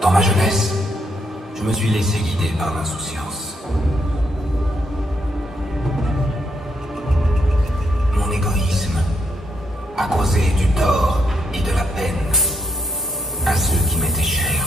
Dans ma jeunesse, je me suis laissé guider par l'insouciance. Mon égoïsme a causé du tort et de la peine à ceux qui m'étaient chers.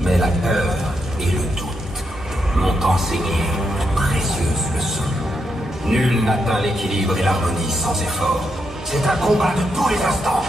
Mais la peur et le doute m'ont enseigné de précieuses leçons. Nul n'atteint l'équilibre et l'harmonie sans effort. C'est un combat de tous les instants.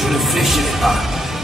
Je ne fléchirai pas.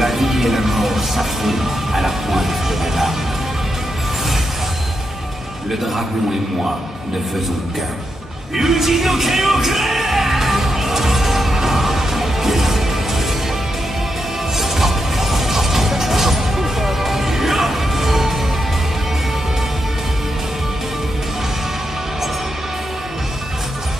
La vie et la mort s'affrontent à la pointe de ma lame. Le dragon et moi ne faisons qu'un.